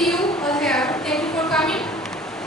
see you all here. Thank you for coming.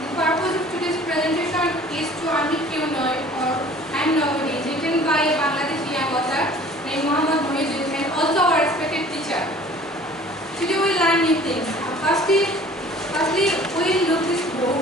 The purpose of today's presentation is to Ami Kew Noi or I am Nobody, written by a Bangladeshi author named Mohammad Mohi Uddin and also our respected teacher. Today we learn new things. Firstly, firstly we look this book.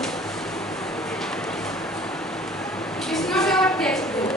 It's not our textbook.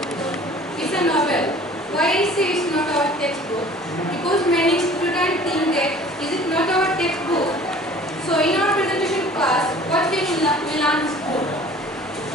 It's a novel. Why I say it's not our textbook? Because many students think that is it not our textbook? So in our presentation class, what can we learn, this book?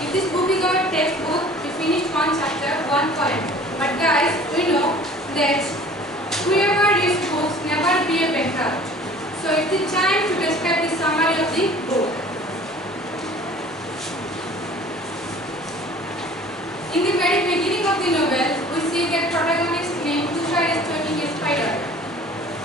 If this book is our textbook, we finished one chapter, one poem. But guys, we know that whoever reads books never be a bankrupt. So it's the time to describe the summary of the book. In the very beginning of the novel, we see that protagonist named Tushar is turning a spider.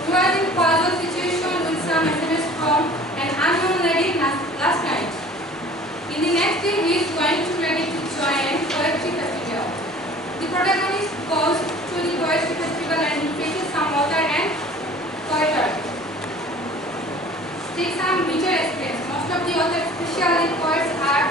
He was in puzzle situation with some protagonist goes to the boys' festival and faces some author and poeter. Take some bitter experience. Most of the authors, especially poets, are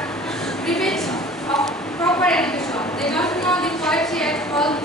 privileged of proper education. They don't know the poetry at all,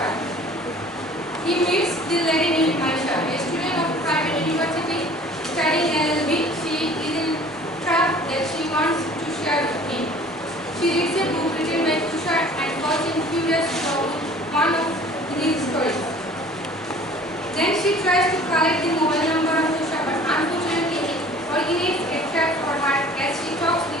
she tries to collect the mobile number of Tushar, but unfortunately it originates a trap for her as she talks the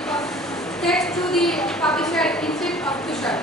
text to the publisher instead of Tushar.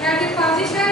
Here the publisher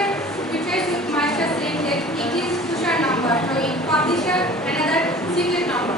betrays with Maisha saying that it is Tushar number, so it publisher another secret number.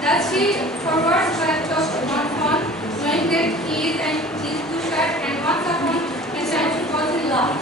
Thus she forwards her talk on phone, knowing that he is and is Tushar and once upon a time she falls in love.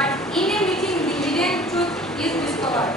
But in a meeting, the hidden truth is discovered.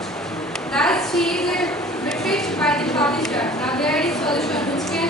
Thus, she is betrayed by the publisher. Now, there is solution which can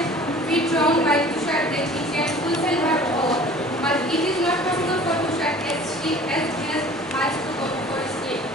be drawn by Tushar that he can fulfill her goal. But it is not possible for Tushar as she as he has asked to go for escape.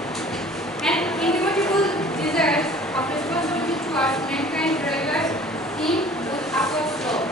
An inimitable desire of responsibility towards mankind drives him with upward flow.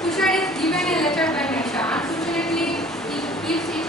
Tushar is given a letter by Maisha. Unfortunately, he keeps it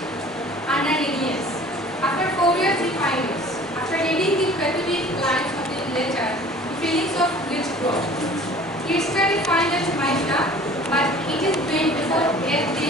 under neglience. After four years, he finds. After reading the pathetic lines of the letter, the feelings of guilt grow. He started to find out Maisha, but it is pain before as the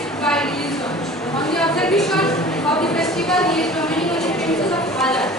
prohibited by. On the observation of the festival, he is roaming on the of.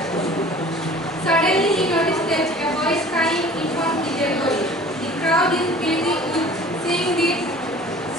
Suddenly, he noticed that a is crying in front of the body. The crowd is busy with seeing the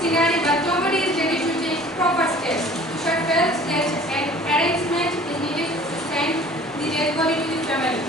scenery, but nobody is ready to take proper steps. Tushar felt that an arrangement is needed to send the body to the family.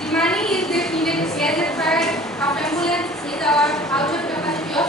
The money is that needed as a fire of ambulance is our out of capacity of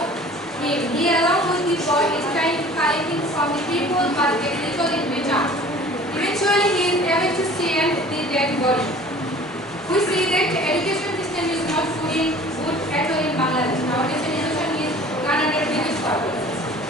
him. He along with the boy is trying to collect it from the people but get little in return. Eventually he is able to send the dead body. We see that education system is not fully good at all in Bangladesh. Nowadays education is run under biggest purpose.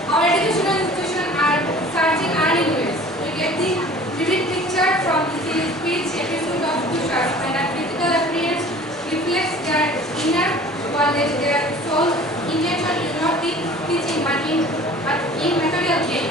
Our educational institutions are searching ways. We get the vivid picture from the series speech episode of Tushar when a physical appearance reflects their inner knowledge, their soul intention is not the teaching but in, but in material gain.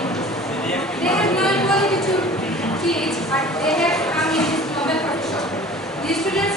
They have no ability to teach but they have come in this noble profession. The students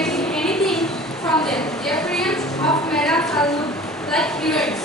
getting anything from them. Their friends of madams are look like heroines.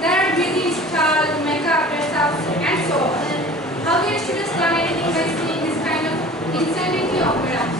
They are busy stars, makeup, dress and so on. How can students learn anything by seeing this kind of insanity of madams?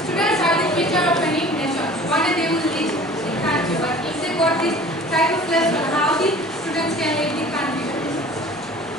Students are the future of any nation. One day they will lead the country, but if they got this type of lesson, how the students can lead the country?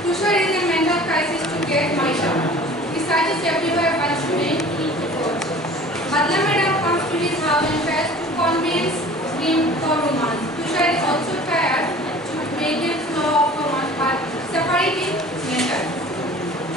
Tushar is a mental crisis to get myself. He a everywhere by student. Badla Madam comes to his house and tries to convince him for romance. Tushar is also tired to make him slow of romance but separate him later.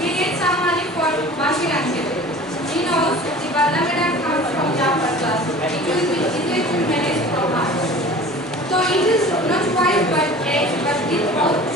He gets some money for Bashir Angel. He knows the Badla Madam comes from Jafar class. It will be easier to manage for her. So it is not wise but, but it ought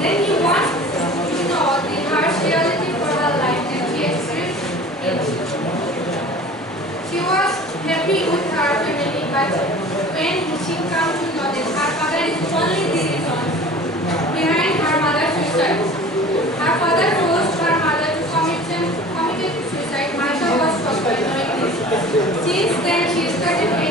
Then he wants to know the harsh reality for her life that she experienced it. She was happy with her family but when she comes to know that her father is only the reason behind her mother's suicide. Her father